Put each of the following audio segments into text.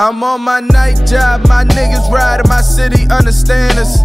I'm on my night job, my niggas ride in my city, understand us.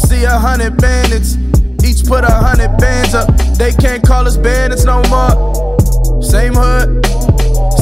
See a hundred bandits, each put a hundred bands up. They can't call us bandits no more. Same hood,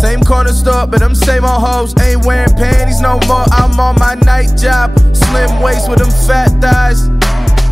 same corner store, but them same old hoes ain't wearing panties no more. I'm on my night job, slim waist with them fat thighs.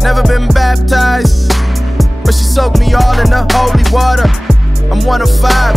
Never been baptized, but she soaked me all in the holy water. I'm one of five,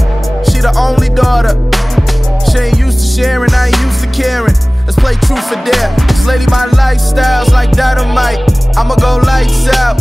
truth. This lady, my lifestyle's like dynamite. I'ma go lights out,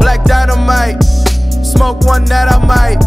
black dynamite. Smoke one that I might.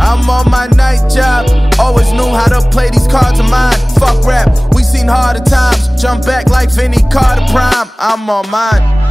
I'm on my night job. Always knew how to play these cards of mine. Fuck rap, we seen harder times. Jump back like Vinny Carter Prime. I'm on mine.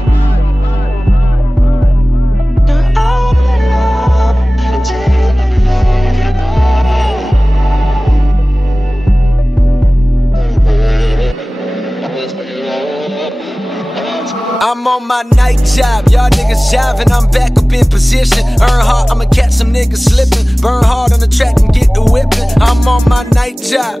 I'm on my night job, y'all niggas jiving, I'm back up in position. Earn hard, I'ma catch some niggas slipping. Burn hard on the track and get the whipping. I'm on my night job.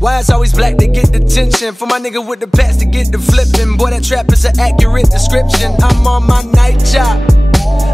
Why it's always black to get the tension? For my nigga with the past to get the flipping. Boy, that trap is an accurate description. I'm on my night job.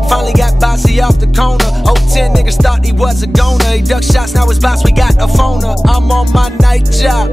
Finally got bossy off the corner. 010 niggas thought he was a goner. He duck shots, now his boss, we got a phoner. I'm on my night job.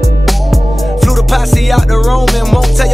Flew the posse out to Roman. Won't tell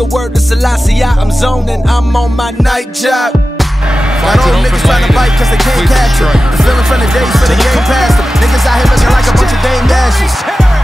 Nigga, word to Selassie, I'm zoning. I'm on my night job. Got all the niggas trying to bite cause they can't catch it. The feeling from the days for the game past them. Niggas out here looking like a bunch of Dame Dashes.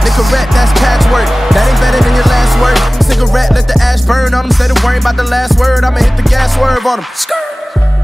Nicorette, that's patchwork. That ain't better than your last word. Cigarette, let the ash burn on them. Instead of worrying about the last word, I'ma hit the gas swerve on them.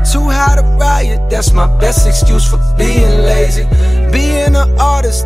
Too high to riot, that's my best excuse for being lazy.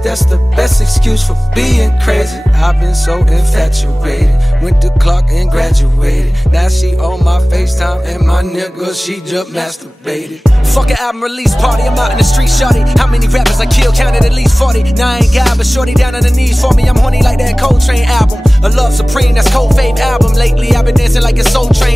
That's the best excuse for being crazy. I've been so infatuated, went to Clark and graduated. Now she on my FaceTime and my nigga, she just masturbated. Fuck an album release party, I'm out in the street, shorty. How many rappers I killed? Counted at least 40. Now I ain't God, but shorty down on the knees for me. I'm horny like that Coltrane album. A Love Supreme, that's Cold Fave album. Lately, I've been dancing like a Soul Train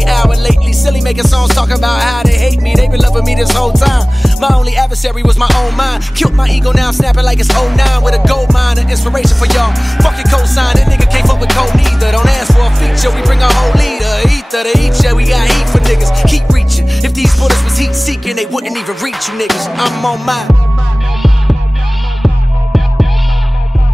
making songs talking about how they hate me. They been loving me this whole time. My only adversary was my own mind. Killed my ego, now I'm snapping like it's 09 with a gold mine. Inspiration for y'all. Fucking cosign, that nigga can't fuck with code neither. Don't ask for a feature, we bring a whole leader. Ether to each, yeah, we got heat for niggas. Keep reaching. If these bullets was heat seeking, they wouldn't even reach you niggas. I'm on mine.